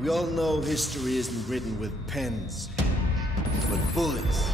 We all know history isn't written with pens, but bullets.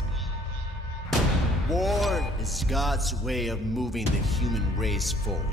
War is God's way of moving the human race forward.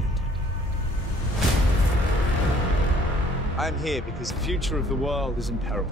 I'm here because the future of the world is in peril.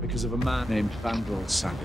Because of a man named Vandal Savage.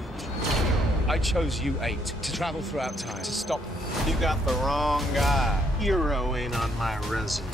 I chose you eight to travel throughout time to stop them. You got the wrong guy. Hero ain't on my resume.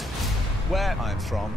Where I'm from,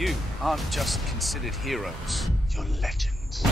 you aren't just considered heroes. You're legends. Now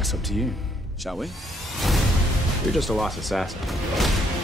it's up to you, shall we? You're just a lost assassin.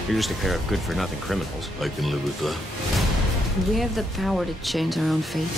You're just a pair of good-for-nothing criminals. I can live with that. We have the power to change our own fate.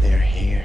They're here.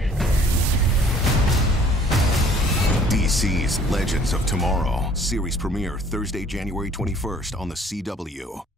DC's Legends of Tomorrow. Series premiere Thursday, January 21st on the CW.